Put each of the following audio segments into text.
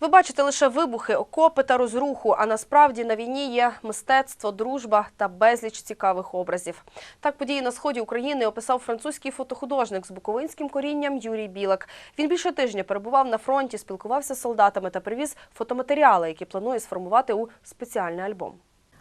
Ви бачите лише вибухи, окопи та розруху. А насправді на війні є мистецтво, дружба та безліч цікавих образів. Так події на сході України описав французький фотохудожник з буковинським корінням Юрій Білак. Він більше тижня перебував на фронті, спілкувався з солдатами та привіз фотоматеріали, які планує сформувати у спеціальний альбом.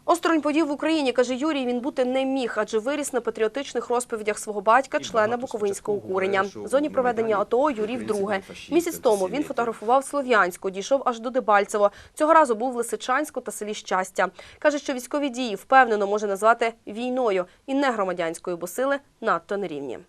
Осторонь подій в Україні, каже Юрій, він бути не міг, адже виріс на патріотичних розповідях свого батька, члена Буковинського курення. В зоні проведення АТО Юрій вдруге. Місяць тому він фотографував Слов'янську, дійшов аж до Дебальцево. Цього разу був в Лисичанську та селі Щастя. Каже, що військові дії впевнено може назвати війною і не громадянською, бо сили надто нерівні.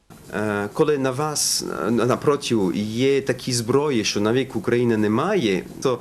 Коли на вас напроти є такі зброї, що навіть України немає, то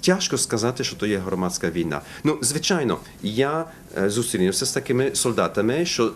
тяжко сказати, що то є громадська війна. Ну, звичайно, я зустрінувся з такими солдатами, що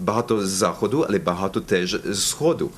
багато з заходу, але багато теж з сходу.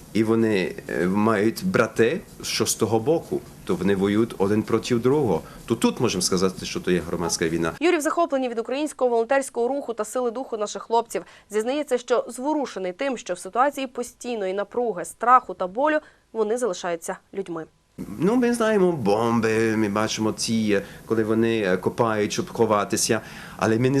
І вони е, мають брати, з того боку, то вони воюють один проти другого. То тут можемо сказати, що то є громадська війна. Юрій в захопленні від українського волонтерського руху та сили духу наших хлопців зізнається, що зворушений тим, що в ситуації постійної напруги, страху та болю вони залишаються людьми. Ну, ми знаємо бомби, ми бачимо ці, е, коли вони е, копають, щоб ховатися. Але ми не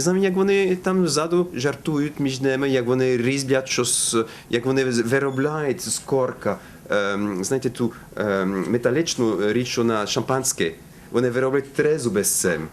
знаємо, як вони там ззаду жартують між ними, як вони різблять щось, е, як вони виробляють з корка. Ем, знаєте, ту ем, металічну річ, на шампанське. Вони вироблять трезуби з цим.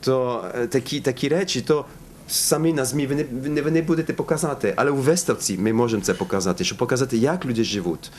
То такі, такі речі, то самі на ЗМІ ви не- ви не будете показати. Але у виставці ми можемо це показати, щоб показати, як люди живуть.